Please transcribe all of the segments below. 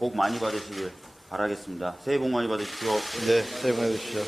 복 많이 받으시길 바라겠습니다. 새해 복 많이 받으십시오. 네, 새해 복 많이 받으십시오.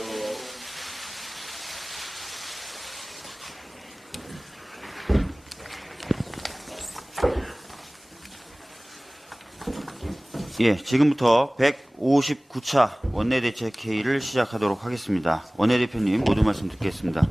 예, 지금부터 159차 원내대책회의를 시작하도록 하겠습니다. 원내대표님 모두 말씀 듣겠습니다.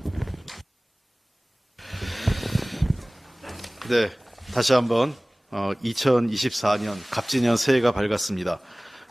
네, 다시 한번 어, 2024년 갑진년 새해가 밝았습니다.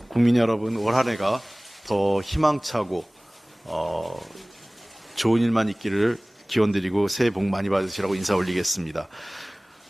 국민 여러분 올 한해가 더 희망차고 어, 좋은 일만 있기를 기원드리고 새해 복 많이 받으시라고 인사 올리겠습니다.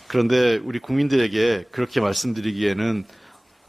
그런데 우리 국민들에게 그렇게 말씀드리기에는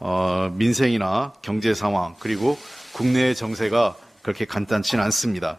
어, 민생이나 경제 상황 그리고 국내의 정세가 그렇게 간단치는 않습니다.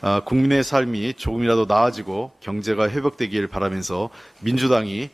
아, 국민의 삶이 조금이라도 나아지고 경제가 회복되길 바라면서 민주당이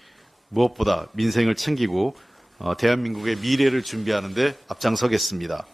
무엇보다 민생을 챙기고 어, 대한민국의 미래를 준비하는데 앞장서겠습니다.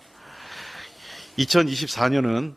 2024년은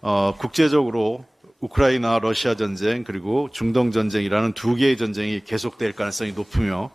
어, 국제적으로 우크라이나 러시아 전쟁 그리고 중동 전쟁이라는 두 개의 전쟁이 계속될 가능성이 높으며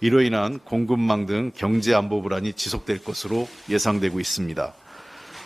이로 인한 공급망 등 경제 안보 불안이 지속될 것으로 예상되고 있습니다.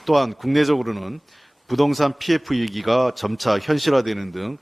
또한 국내적으로는 부동산 PF 위기가 점차 현실화되는 등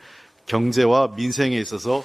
경제와 민생에 있어서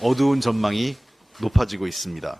어두운 전망이 높아지고 있습니다.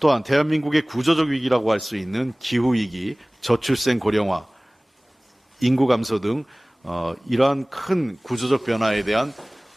또한 대한민국의 구조적 위기라고 할 수 있는 기후 위기, 저출생 고령화, 인구 감소 등 어, 이러한 큰 구조적 변화에 대한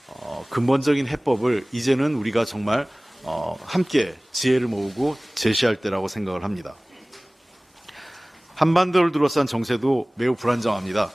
어, 근본적인 해법을 이제는 우리가 정말 어, 함께 지혜를 모으고 제시할 때라고 생각을 합니다. 한반도를 둘러싼 정세도 매우 불안정합니다.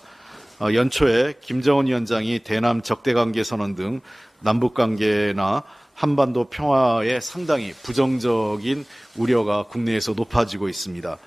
어, 연초에 김정은 위원장이 대남 적대관계 선언 등 남북관계나 한반도 평화에 상당히 부정적인 우려가 국내에서 높아지고 있습니다.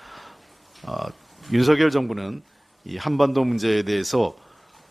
어, 윤석열 정부는 이 한반도 문제에 대해서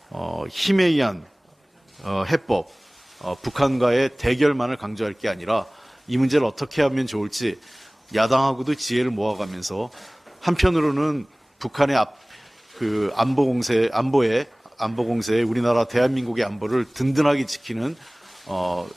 어, 힘에 의한 어, 해법, 어, 북한과의 대결만을 강조할 게 아니라 이 문제를 어떻게 하면 좋을지 야당하고도 지혜를 모아가면서 한편으로는 북한의 앞, 그 안보 공세, 안보에 안보 공세에 우리나라 대한민국의 안보를 든든하게 지키는 어,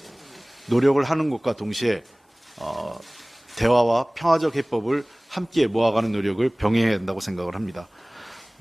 노력을 하는 것과 동시에 어, 대화와 평화적 해법을 함께 모아가는 노력을 병행해야 한다고 생각을 합니다.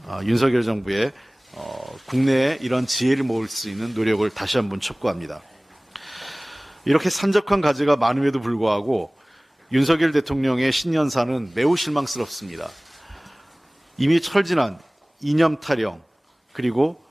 아, 윤석열 정부의 어, 국내에 이런 지혜를 모을 수 있는 노력을 다시 한번 촉구합니다. 이렇게 산적한 과제가 많음에도 불구하고 윤석열 대통령의 신년사는 매우 실망스럽습니다. 이미 철진한 이념 타령 그리고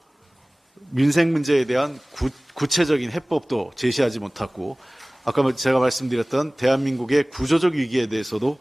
민생 문제에 대한 구, 구체적인 해법도 제시하지 못했고 아까 제가 말씀드렸던 대한민국의 구조적 위기에 대해서도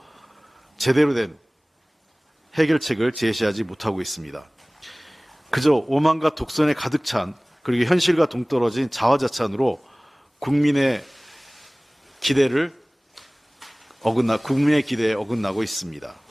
제대로 된 해결책을 제시하지 못하고 있습니다. 그저 오만과 독선에 가득 찬 그리고 현실과 동떨어진 자화자찬으로 국민의 기대를 어긋나 국민의 기대에 어긋나고 있습니다.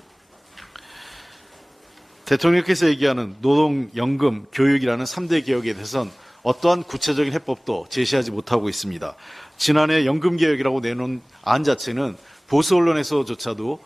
대통령께서 얘기하는 노동, 연금, 교육이라는 3대 개혁에 대해선 어떠한 구체적인 해법도 제시하지 못하고 있습니다. 지난해 연금 개혁이라고 내놓은 안 자체는 보수 언론에서조차도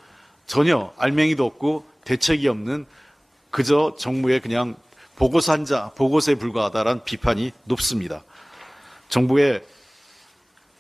전혀 알맹이도 없고 대책이 없는 그저 정부의 그냥 보고서 한 자, 보고서에 불과하다라는 비판이 높습니다. 정부의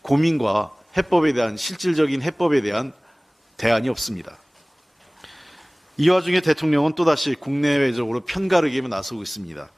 고민과 해법에 대한 실질적인 해법에 대한 대안이 없습니다. 이 와중에 대통령은 또다시 국내외적으로 편가르기에 나서고 있습니다.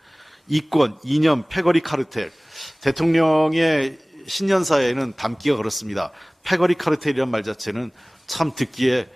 이권, 이념, 패거리 카르텔. 대통령의 신년사에는 담기가 그렇습니다. 패거리 카르텔이란 말 자체는 참 듣기에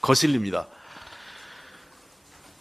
거슬립니다.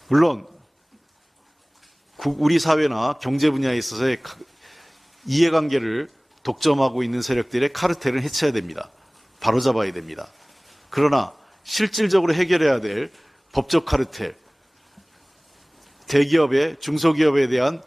물론 우리 사회나 경제 분야에 있어서의 이해관계를 독점하고 있는 세력들의 카르텔은 해체해야 됩니다. 바로잡아야 됩니다. 그러나 실질적으로 해결해야 될 법적 카르텔, 대기업의 중소기업에 대한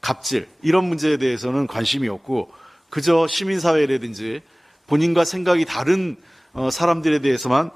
갑질 이런 문제에 대해서는 관심이 없고 그저 시민사회라든지 본인과 생각이 다른 어, 사람들에 대해서만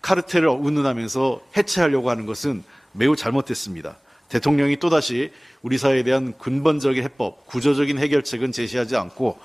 카르텔을 운운하면서 해체하려고 하는 것은 매우 잘못됐습니다. 대통령이 또다시 우리 사회에 대한 근본적인 해법, 구조적인 해결책은 제시하지 않고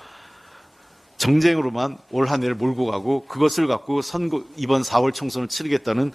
정쟁으로만 올 한 해를 몰고 가고 그것을 갖고 선거 이번 4월 총선을 치르겠다는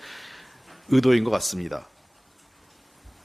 의도인 것 같습니다.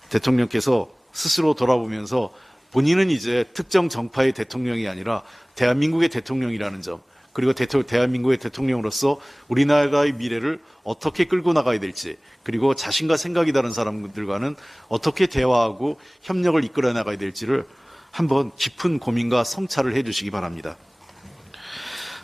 대통령께서 스스로 돌아보면서 본인은 이제 특정 정파의 대통령이 아니라 대한민국의 대통령이라는 점, 그리고 대한민국의 대통령으로서 우리나라의 미래를 어떻게 끌고 나가야 될지 그리고 자신과 생각이 다른 사람들과는 어떻게 대화하고 협력을 이끌어 나가야 될지를 한번 깊은 고민과 성찰을 해 주시기 바랍니다.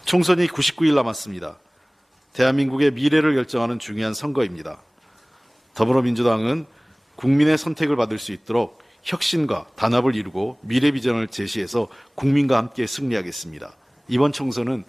총선이 99일 남았습니다. 대한민국의 미래를 결정하는 중요한 선거입니다. 더불어민주당은 국민의 선택을 받을 수 있도록 혁신과 단합을 이루고 미래 비전을 제시해서 국민과 함께 승리하겠습니다. 이번 총선은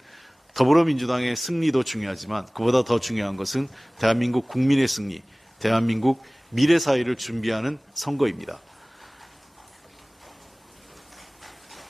더불어민주당의 승리도 중요하지만 그보다 더 중요한 것은 대한민국 국민의 승리, 대한민국 미래 사회를 준비하는 선거입니다.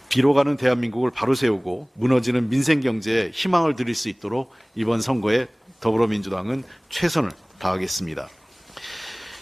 비로가는 대한민국을 바로 세우고 무너지는 민생 경제에 희망을 드릴 수 있도록 이번 선거에 더불어민주당은 최선을 다하겠습니다.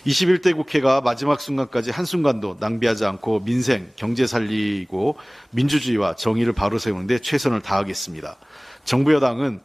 21대 국회가 마지막 순간까지 한순간도 낭비하지 않고 민생, 경제 살리고 민주주의와 정의를 바로 세우는데 최선을 다하겠습니다. 정부 여당은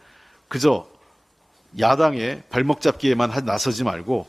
그저 야당의 발목 잡기에만 하- 나서지 말고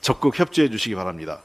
적극 협조해 주시기 바랍니다.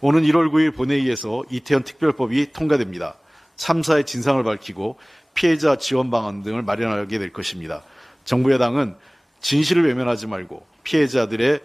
오는 1월 9일 본회의에서 이태원 특별법이 통과됩니다. 참사의 진상을 밝히고 피해자 지원 방안 등을 마련하게 될 것입니다. 정부 여당은 진실을 외면하지 말고 피해자들의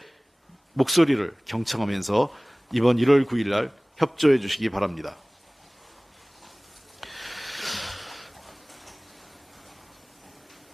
목소리를 경청하면서 이번 1월 9일 날 협조해 주시기 바랍니다.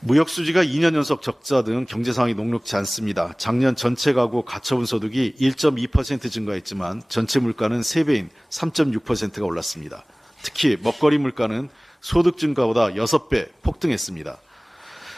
무역 수지가 2년 연속 적자 등 경제 상황이 녹록지 않습니다. 작년 전체 가구 가처분 소득이 1.2% 증가했지만 전체 물가는 3배인 3.6%가 올랐습니다. 특히 먹거리 물가는 소득 증가보다 6배 폭등했습니다.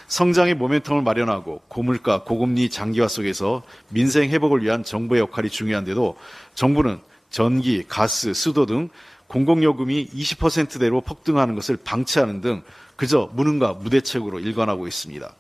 성장의 모멘텀을 마련하고 고물가, 고금리 장기화 속에서 민생 회복을 위한 정부의 역할이 중요한데도 정부는 전기, 가스, 수도 등 공공요금이 20%대로 폭등하는 것을 방치하는 등 그저 무능과 무대책으로 일관하고 있습니다.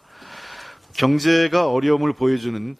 경제가 어려움을 보여주는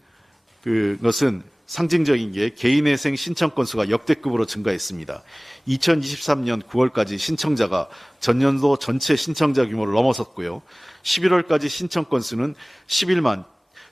그것은 상징적인 게 개인회생 신청 건수가 역대급으로 증가했습니다. 2023년 9월까지 신청자가 전년도 전체 신청자 규모를 넘어섰고요. 11월까지 신청 건수는 11만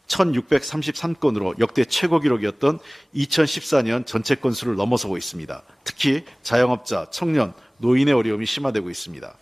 1633건으로 역대 최고 기록이었던 2014년 전체 건수를 넘어서고 있습니다. 특히 자영업자, 청년, 노인의 어려움이 심화되고 있습니다.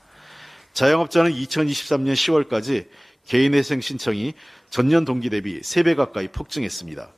자영업자는 2023년 10월까지 개인회생 신청이 전년 동기 대비 3배 가까이 폭증했습니다.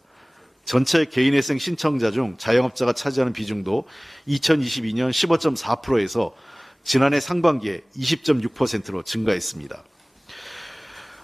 전체 개인회생 신청자 중 자영업자가 차지하는 비중도 2022년 15.4%에서 지난해 상반기에 20.6%로 증가했습니다.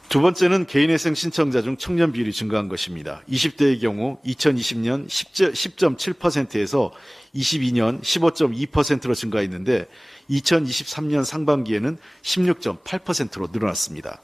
두 번째는 개인회생 신청자 중 청년 비율이 증가한 것입니다. 20대의 경우 2020년 10.7%에서 22년 15.2%로 증가했는데 2023년 상반기에는 16.8%로 늘어났습니다.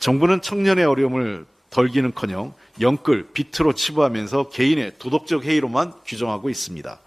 정부는 청년의 어려움을 덜기는커녕 영끌, 비트로 치부하면서 개인의 도덕적 해이로만 규정하고 있습니다.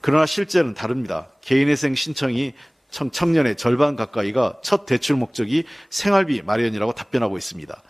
그러나 실제는 다릅니다. 개인회생 신청이 청- 청년의 절반 가까이가 첫 대출 목적이 생활비 마련이라고 답변하고 있습니다.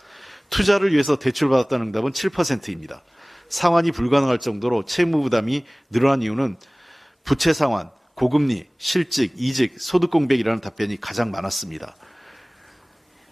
투자를 위해서 대출받았다는 응답은 7%입니다. 상환이 불가능할 정도로 채무 부담이 늘어난 이유는 부채 상환, 고금리, 실직, 이직, 소득 공백이라는 답변이 가장 많았습니다.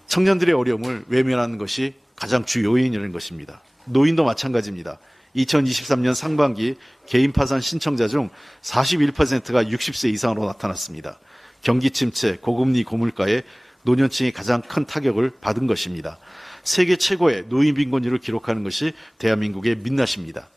청년들의 어려움을 외면하는 것이 가장 주 요인이라는 것입니다. 노인도 마찬가지입니다. 2023년 상반기 개인 파산 신청자 중 41%가 60세 이상으로 나타났습니다. 경기 침체, 고금리 고물가에 노년층이 가장 큰 타격을 받은 것입니다. 세계 최고의 노인 빈곤율을 기록하는 것이 대한민국의 민낯입니다.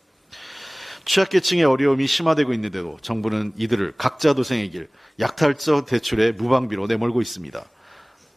취약계층의 어려움이 심화되고 있는데도 정부는 이들을 각자 도생의 길, 약탈적 대출의 무방비로 내몰고 있습니다.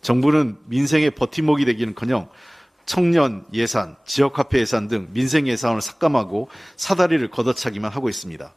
정부는 민생의 버팀목이 되기는커녕 청년 예산, 지역화폐 예산 등 민생 예산을 삭감하고 사다리를 걷어차기만 하고 있습니다.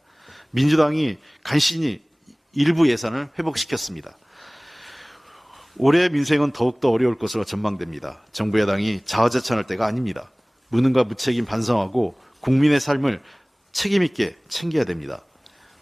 민주당이 간신히 일부 예산을 회복시켰습니다. 올해 민생은 더욱더 어려울 것으로 전망됩니다. 정부 여당이 자화자찬할 때가 아닙니다. 무능과 무책임 반성하고 국민의 삶을 책임있게 챙겨야 됩니다.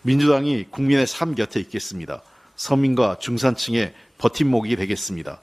민주당이 국민의 삶 곁에 있겠습니다. 서민과 중산층의 버팀목이 되겠습니다.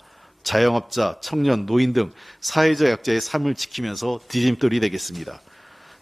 자영업자, 청년, 노인 등 사회적 약자의 삶을 지키면서 디딤돌이 되겠습니다.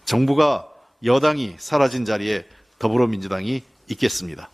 정부가 여당이 사라진 자리에 더불어민주당이 있겠습니다.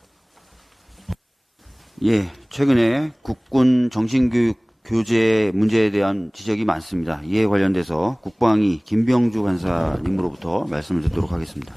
예, 최근에 국군 정신교육 교재 문제에 대한 지적이 많습니다. 이에 관련돼서 국방위 김병주 간사님으로부터 말씀을 듣도록 하겠습니다.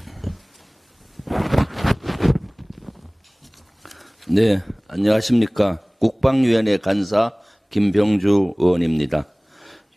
네, 안녕하십니까. 국방위원회 간사 김병주 의원입니다.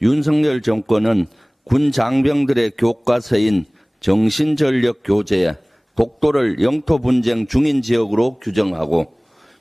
윤석열 정권은 군 장병들의 교과서인 정신전력 교재에 독도를 영토 분쟁 중인 지역으로 규정하고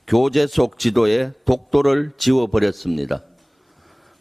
교재 속 지도에 독도를 지워버렸습니다.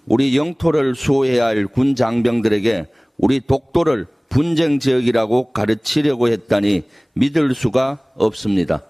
우리 영토를 수호해야 할 군 장병들에게 우리 독도를 분쟁 지역이라고 가르치려고 했다니 믿을 수가 없습니다.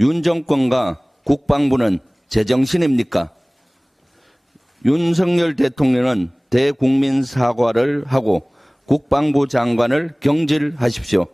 윤 정권과 국방부는 제정신입니까? 윤석열 대통령은 대국민 사과를 하고 국방부 장관을 경질하십시오.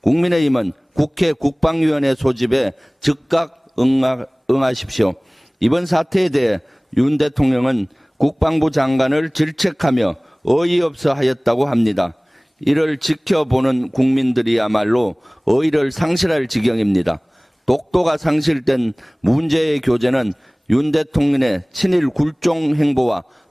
국민의힘은 국회 국방위원회 소집에 즉각 응하, 응하십시오. 이번 사태에 대해 윤 대통령은 국방부 장관을 질책하며 어이없어 하였다고 합니다. 이를 지켜보는 국민들이야말로 어이를 상실할 지경입니다. 독도가 상실된 문제의 교재는 윤 대통령의 친일 굴종 행보와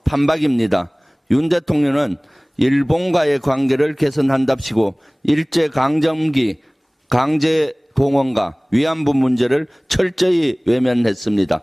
판박입니다. 윤 대통령은 일본과의 관계를 개선한답시고 일제 강점기 강제 동원과 위안부 문제를 철저히 외면했습니다.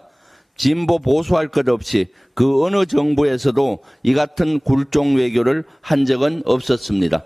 진보 보수할 것 없이 그 어느 정부에서도 이 같은 굴종 외교를 한 적은 없었습니다.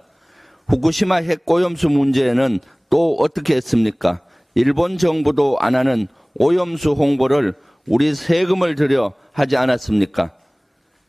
후쿠시마 핵오염수 문제에는 또 어떻게 했습니까? 일본 정부도 안 하는 오염수 홍보를 우리 세금을 들여 하지 않았습니까?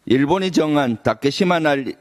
일본이 정한 다케시마 날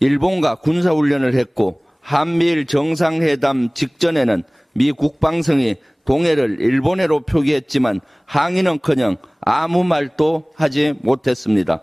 일본과 군사훈련을 했고 한미일 정상회담 직전에는 미 국방성이 동해를 일본해로 표기했지만 항의는커녕 아무 말도 하지 못했습니다.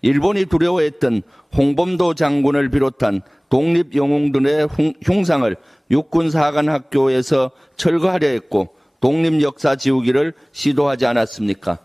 일본이 두려워했던 홍범도 장군을 비롯한 독립영웅들의 흉- 흉상을 육군사관학교에서 철거하려 했고 독립 역사 지우기를 시도하지 않았습니까?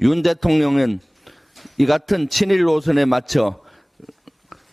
윤 대통령은 이 같은 친일 노선에 맞춰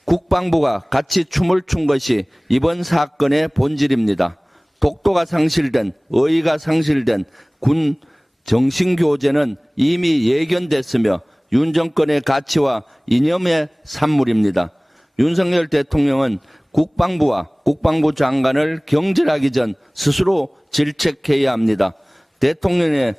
국방부가 같이 춤을 춘 것이 이번 사건의 본질입니다. 독도가 상실된, 의의가 상실된 군 정신교재는 이미 예견됐으며 윤 정권의 가치와 이념의 산물입니다. 윤석열 대통령은 국방부와 국방부 장관을 경질하기 전 스스로 질책해야 합니다. 대통령의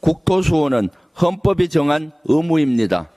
국토수호는 헌법이 정한 의무입니다.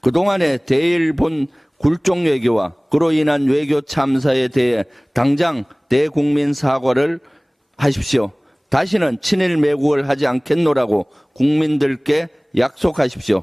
그동안의 대일본 굴종 외교와 그로 인한 외교 참사에 대해 당장 대국민 사과를 하십시오. 다시는 친일 매국을 하지 않겠노라고 국민들께 약속하십시오.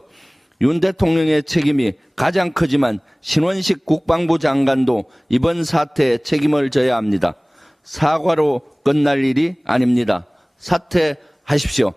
윤 대통령의 책임이 가장 크지만 신원식 국방부 장관도 이번 사태에 책임을 져야 합니다. 사과로 끝날 일이 아닙니다. 사퇴하십시오.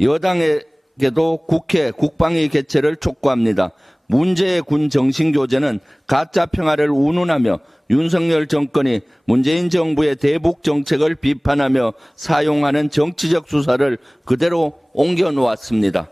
여당에게도 국회 국방위 개최를 촉구합니다. 문제의 군 정신교재는 가짜 평화를 운운하며 윤석열 정권이 문재인 정부의 대북 정책을 비판하며 사용하는 정치적 수사를 그대로 옮겨 놓았습니다.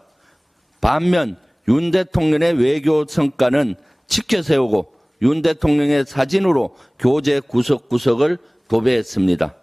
반면 윤 대통령의 외교 성과는 지켜 세우고 윤 대통령의 사진으로 교재 구석구석을 도배했습니다.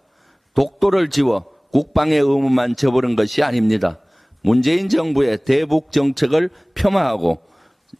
독도를 지워 국방의 의무만 저버린 것이 아닙니다. 문재인 정부의 대북 정책을 폄하하고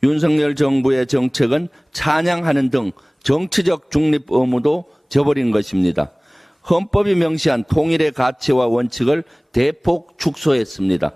윤석열 정부의 정책은 찬양하는 등 정치적 중립 의무도 저버린 것입니다. 헌법이 명시한 통일의 가치와 원칙을 대폭 축소했습니다.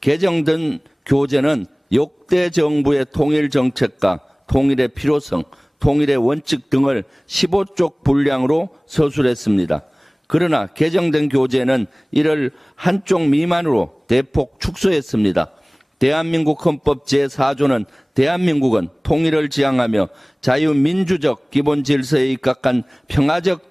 개정된 교재는 역대 정부의 통일 정책과 통일의 필요성, 통일의 원칙 등을 15쪽 분량으로 서술했습니다. 그러나 개정된 교재는 이를 한쪽 미만으로 대폭 축소했습니다. 대한민국 헌법 제4조는 대한민국은 통일을 지향하며 자유민주적 기본 질서에 입각한 평화적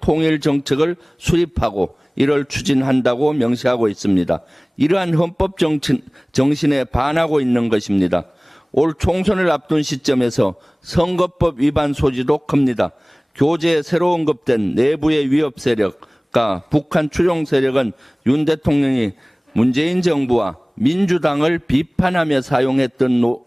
통일 정책을 수립하고 이를 추진한다고 명시하고 있습니다. 이러한 헌법 정신, 정신에 반하고 있는 것입니다. 올 총선을 앞둔 시점에서 선거법 위반 소지도 큽니다. 교재에 새로 언급된 내부의 위협 세력과 북한 추종 세력은 윤 대통령이 문재인 정부와 민주당을 비판하며 사용했던 노-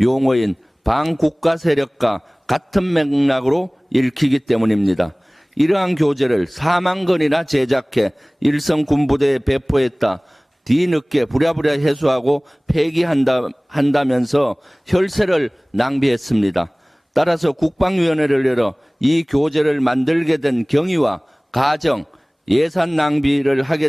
용어인 반국가 세력과 같은 맥락으로 읽히기 때문입니다. 이러한 교재를 4만 건이나 제작해 일선 군부대에 배포했다. 뒤늦게 부랴부랴 해소하고 폐기한다, 한다면서 혈세를 낭비했습니다. 따라서 국방위원회를 열어 이 교재를 만들게 된 경위와 가정, 예산 낭비를 하게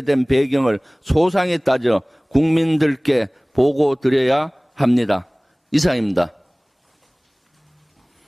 된 배경을 소상히 따져 국민들께 보고 드려야 합니다. 이상입니다.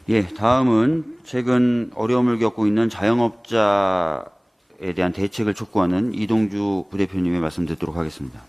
예, 다음은 최근 어려움을 겪고 있는 자영업자에 대한 대책을 촉구하는 이동주 부대표님의 말씀 듣도록 하겠습니다.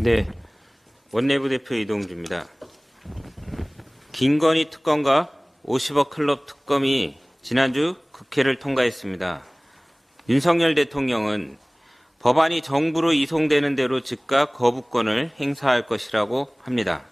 네, 원내부 대표 이동주입니다. 김건희 특검과 50억 클럽 특검이 지난주 국회를 통과했습니다. 윤석열 대통령은 법안이 정부로 이송되는 대로 즉각 거부권을 행사할 것이라고 합니다.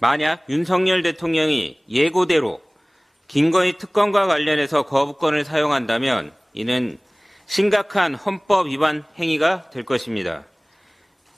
만약 윤석열 대통령이 예고대로 김건희 특검과 관련해서 거부권을 사용한다면 이는 심각한 헌법 위반 행위가 될 것입니다.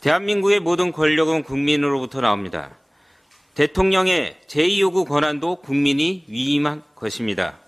대한민국의 모든 권력은 국민으로부터 나옵니다. 대통령의 제2요구 권한도 국민이 위임한 것입니다.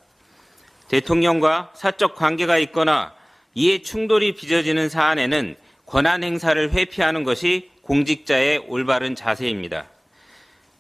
대통령과 사적 관계가 있거나 이해 충돌이 빚어지는 사안에는 권한 행사를 회피하는 것이 공직자의 올바른 자세입니다.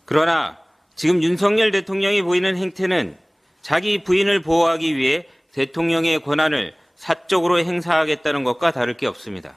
그러나 지금 윤석열 대통령이 보이는 행태는 자기 부인을 보호하기 위해 대통령의 권한을 사적으로 행사하겠다는 것과 다를 게 없습니다.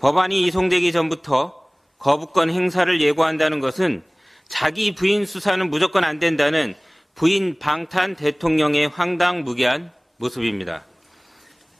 법안이 이송되기 전부터 거부권 행사를 예고한다는 것은 자기 부인 수사는 무조건 안 된다는 부인 방탄 대통령의 황당무계한 모습입니다.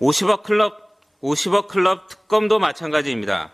50억 클럽, 50억 클럽 특검도 마찬가지입니다.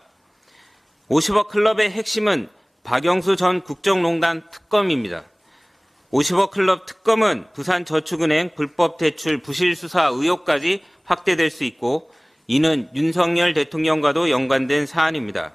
50억 클럽의 핵심은 박영수 전 국정농단 특검입니다. 50억 클럽 특검은 부산 저축은행 불법 대출 부실 수사 의혹까지 확대될 수 있고 이는 윤석열 대통령과도 연관된 사안입니다.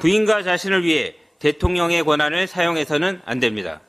부인과 자신을 위해 대통령의 권한을 사용해서는 안 됩니다.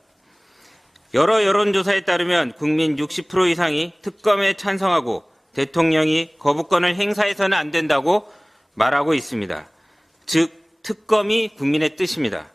여러 여론조사에 따르면 국민 60% 이상이 특검에 찬성하고 대통령이 거부권을 행사해서는 안 된다고 말하고 있습니다. 즉, 특검이 국민의 뜻입니다.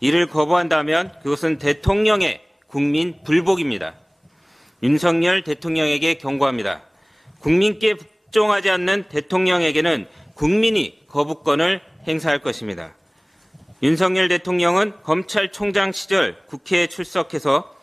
이를 거부한다면 그것은 대통령의 국민 불복입니다. 윤석열 대통령에게 경고합니다. 국민께 복종하지 않는 대통령에게는 국민이 거부권을 행사할 것입니다. 윤석열 대통령은 검찰총장 시절 국회에 출석해서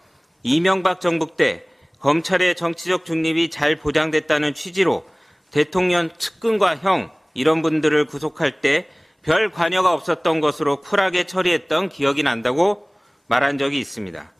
이명박 정부 때 검찰의 정치적 중립이 잘 보장됐다는 취지로 대통령 측근과 형 이런 분들을 구속할 때 별 관여가 없었던 것으로 쿨하게 처리했던 기억이 난다고 말한 적이 있습니다.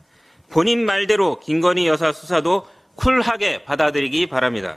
본인 말대로 김건희 여사 수사도 쿨하게 받아들이기 바랍니다.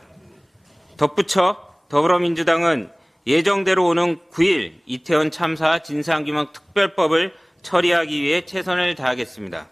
덧붙여 더불어민주당은 예정대로 오는 9일 이태원 참사 진상규명 특별법을 처리하기 위해 최선을 다하겠습니다.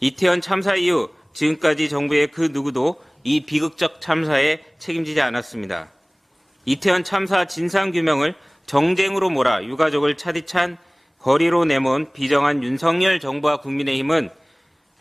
이태원 참사 이후 지금까지 정부의 그 누구도 이 비극적 참사에 책임지지 않았습니다. 이태원 참사 진상규명을 정쟁으로 몰아 유가족을 차디찬 거리로 내몬 비정한 윤석열 정부와 국민의힘은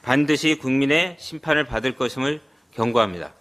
반드시 국민의 심판을 받을 것임을 경고합니다.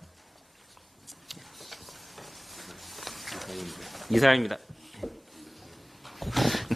이사입니다.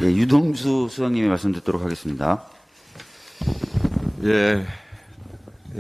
예, 유동수 수석님의 말씀 듣도록 하겠습니다. 예,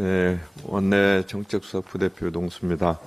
예, 원내 정책수석 부대표 동수입니다.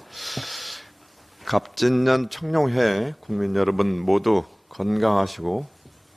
갑진년 청룡회 국민 여러분 모두 건강하시고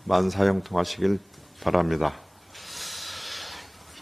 만사형통하시길 바랍니다.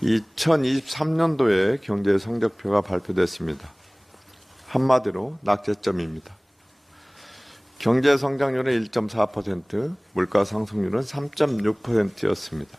2023년도에 경제 성적표가 발표됐습니다. 한마디로 낙제점입니다. 경제 성장률은 1.4%, 물가 상승률은 3.6%였습니다.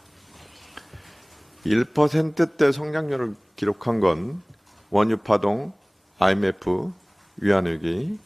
1%대 성장률을 기록한 건 원유 파동, IMF, 위안위기,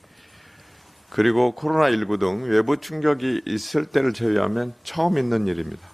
그리고 코로나19 등 외부 충격이 있을 때를 제외하면 처음 있는 일입니다.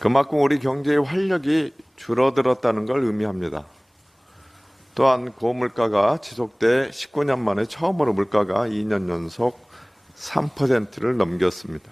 그만큼 우리 경제의 활력이 줄어들었다는 걸 의미합니다. 또한 고물가가 지속돼 19년 만에 처음으로 물가가 2년 연속 3%를 넘겼습니다.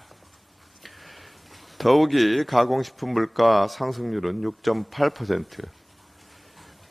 더욱이 가공식품 물가 상승률은 6.8%,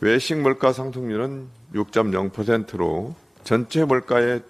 외식 물가 상승률은 6.0%로 전체 물가의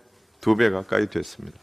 두 배 가까이 됐습니다.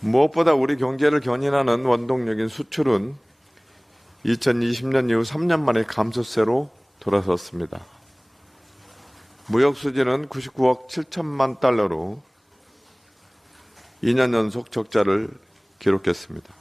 무엇보다 우리 경제를 견인하는 원동력인 수출은 2020년 이후 3년 만에 감소세로 돌아섰습니다. 무역 수지는 99억 7천만 달러로 2년 연속 적자를 기록했습니다.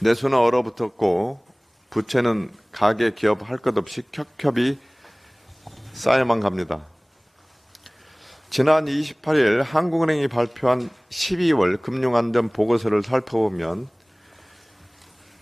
내수는 얼어붙었고 부채는 가계 기업 할 것 없이 켜켜이 쌓여만 갑니다. 지난 28일 한국은행이 발표한 12월 금융안전 보고서를 살펴보면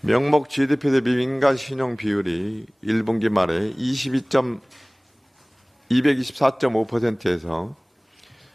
명목 GDP 대비 민간 신용 비율이 1분기 말에 22. 224.5%에서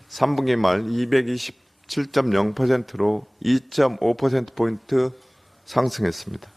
3분기 말 227.0%로 2.5%포인트 상승했습니다.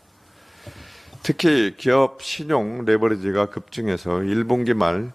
특히 기업 신용 레버리지가 급증해서 1분기 말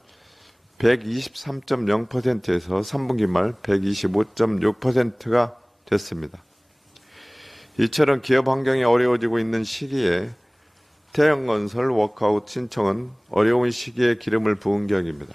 123.0%에서 3분기 말 125.6%가 됐습니다. 이처럼 기업 환경이 어려워지고 있는 시기에 태형건설 워크아웃 신청은 어려운 시기에 기름을 부은 격입니다.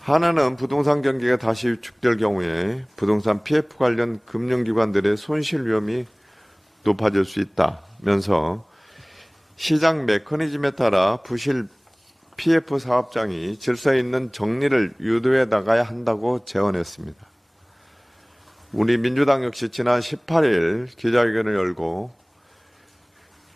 하나는 부동산 경기가 다시 위축될 경우에 부동산 PF 관련 금융기관들의 손실 위험이 높아질 수 있다면서 시장 메커니즘에 따라 부실 PF 사업장이 질서 있는 정리를 유도해 나가야 한다고 제언했습니다. 우리 민주당 역시 지난 18일 기자회견을 열고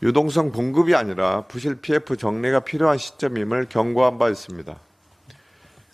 유동성 공급이 아니라 부실 PF 정리가 필요한 시점임을 경고한 바 있습니다.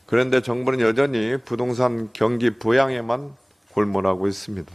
그런데 정부는 여전히 부동산 경기 부양에만 골몰하고 있습니다.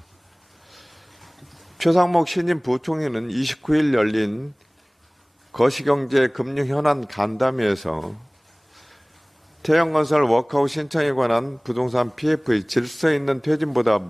최상목 신임 부총리는 29일 열린 거시경제 금융 현안 간담회에서 태형건설 워크아웃 신청에 관한 부동산 PF의 질서 있는 퇴진보다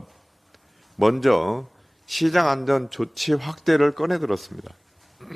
먼저 시장 안전 조치 확대를 꺼내 들었습니다.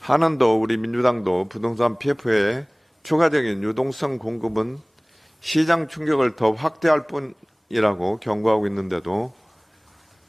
한은도 우리 민주당도 부동산 PF의 추가적인 유동성 공급은 시장 충격을 더 확대할 뿐이라고 경고하고 있는데도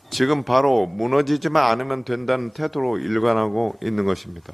지금 바로 무너지지만 않으면 된다는 태도로 일관하고 있는 것입니다.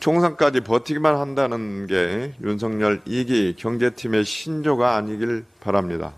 총선까지 버티기만 한다는 게 윤석열 2기 경제팀의 신조가 아니길 바랍니다.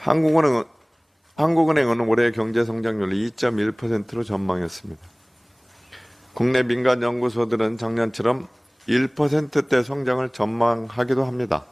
한국은행은, 한국은행은 올해 경제 성장률을 2.1%로 전망했습니다. 국내 민간 연구소들은 작년처럼 1%대 성장을 전망하기도 합니다.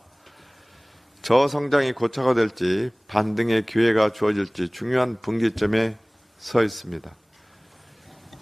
저성장이 고차가 될지 반등의 기회가 주어질지 중요한 분기점에 서 있습니다.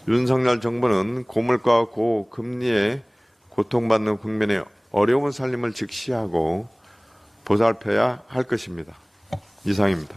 윤석열 정부는 고물가 고금리에 고통받는 국민의 어려운 살림을 직시하고 보살펴야 할 것입니다. 이상입니다.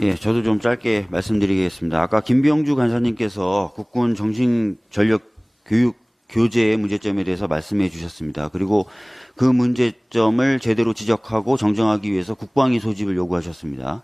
예, 저도 좀 짧게 말씀드리겠습니다. 아까 김병주 간사님께서 국군 정신 전력 교육 교재의 문제점에 대해서 말씀해 주셨습니다. 그리고 그 문제점을 제대로 지적하고 정정하기 위해서 국방위 소집을 요구하셨습니다.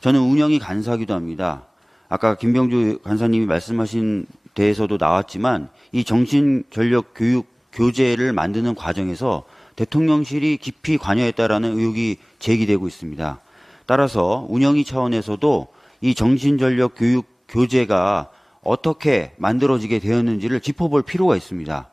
저는 운영이 간사기도 합니다. 아까 김병주 간사님이 말씀하신 데에서도 나왔지만 이 정신 전력 교육 교재를 만드는 과정에서 대통령실이 깊이 관여했다라는 의혹이 제기되고 있습니다. 따라서 운영위 차원에서도 이 정신전력 교육 교재가 어떻게 만들어지게 되었는지를 짚어볼 필요가 있습니다.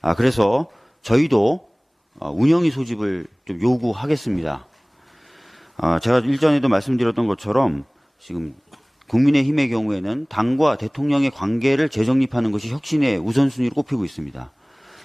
아, 그래서 저희도 어, 운영위 소집을 좀 요구하겠습니다. 아, 제가 일전에도 말씀드렸던 것처럼 지금 국민의힘의 경우에는 당과 대통령의 관계를 재정립하는 것이 혁신의 우선순위로 꼽히고 있습니다.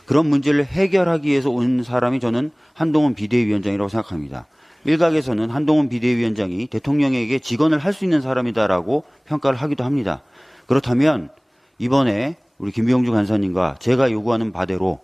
그런 문제를 해결하기 위해서 온 사람이 저는 한동훈 비대위원장이라고 생각합니다. 일각에서는 한동훈 비대위원장이 대통령에게 직언을 할 수 있는 사람이다라고 평가를 하기도 합니다. 그렇다면 이번에 우리 김병주 간사님과 제가 요구하는 바대로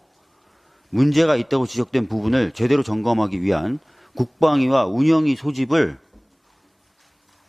문제가 있다고 지적된 부분을 제대로 점검하기 위한 국방위와 운영위 소집을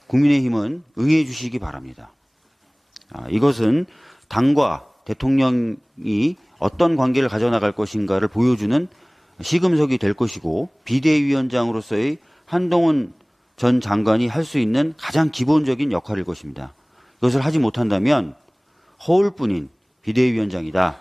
국민의힘은 응해 주시기 바랍니다. 아, 이것은 당과 대통령이 어떤 관계를 가져나갈 것인가를 보여주는 시금석이 될 것이고 비대위원장으로서의 한동훈 전 장관이 할 수 있는 가장 기본적인 역할일 것입니다. 이것을 하지 못한다면 허울뿐인 비대위원장이다.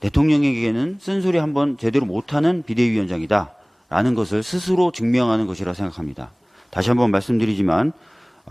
대통령에게는 쓴소리 한번 제대로 못하는 비대위원장이다. 라는 것을 스스로 증명하는 것이라 생각합니다. 다시 한번 말씀드리지만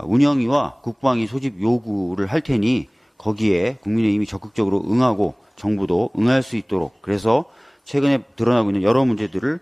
운영위와 국방위 소집 요구를 할 테니 거기에 국민의힘이 적극적으로 응하고 정부도 응할 수 있도록 그래서 최근에 드러나고 있는 여러 문제들을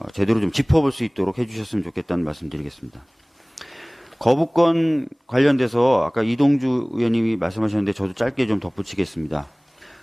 어, 제대로 좀 짚어볼 수 있도록 해주셨으면 좋겠다는 말씀드리겠습니다. 거부권 관련돼서 아까 이동주 의원님이 말씀하셨는데 저도 짧게 좀 덧붙이겠습니다.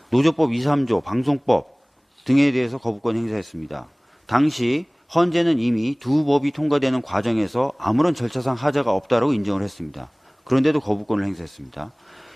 노조법 2, 3조, 방송법 등에 대해서 거부권 행사했습니다. 당시 헌재는 이미 두 법이 통과되는 과정에서 아무런 절차상 하자가 없다고 인정을 했습니다. 그런데도 거부권을 행사했습니다.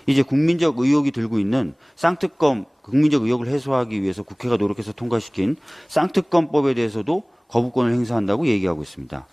이제 국민적 의혹이 들고 있는 쌍특검 국민적 의혹을 해소하기 위해서 국회가 노력해서 통과시킨 쌍특검법에 대해서도 거부권을 행사한다고 얘기하고 있습니다.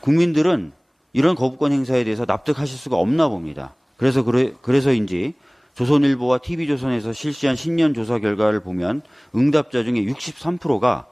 국민들은 이런 거부권 행사에 대해서 납득하실 수가 없나 봅니다. 그래서 그래, 그래서인지 조선일보와 TV조선에서 실시한 신년 조사 결과를 보면 응답자 중에 63%가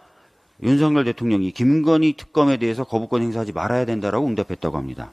윤석열 대통령이 김건희 특검에 대해서 거부권 행사하지 말아야 된다라고 응답했다고 합니다.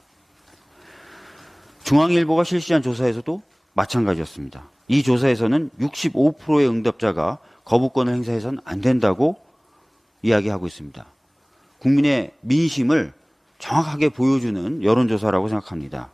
중앙일보가 실시한 조사에서도 마찬가지였습니다. 이 조사에서는 65%의 응답자가 거부권을 행사해서는 안 된다고 이야기하고 있습니다. 국민의 민심을 정확하게 보여주는 여론조사라고 생각합니다.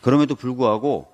그럼에도 불구하고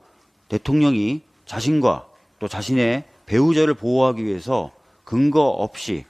대통령이 자신과 또 자신의 배우자를 보호하기 위해서 근거 없이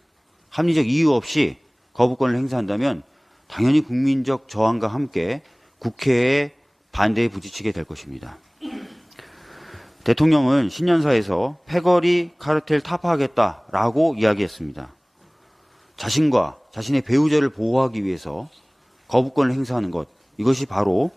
합리적 이유 없이 거부권을 행사한다면 당연히 국민적 저항과 함께 국회의 반대에 부딪히게 될 것입니다. 대통령은 신년사에서 패거리 카르텔 타파하겠다라고 이야기했습니다. 자신과 자신의 배우자를 보호하기 위해서 거부권을 행사하는 것 이것이 바로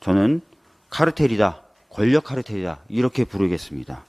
저는 카르텔이다 권력 카르텔이다 이렇게 부르겠습니다.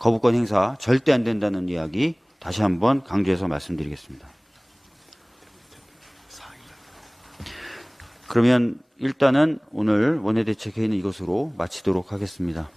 거부권 행사 절대 안 된다는 이야기 다시 한번 강조해서 말씀드리겠습니다. 그러면 일단은 오늘 원내대책회의는 이것으로 마치도록 하겠습니다.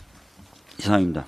이상입니다.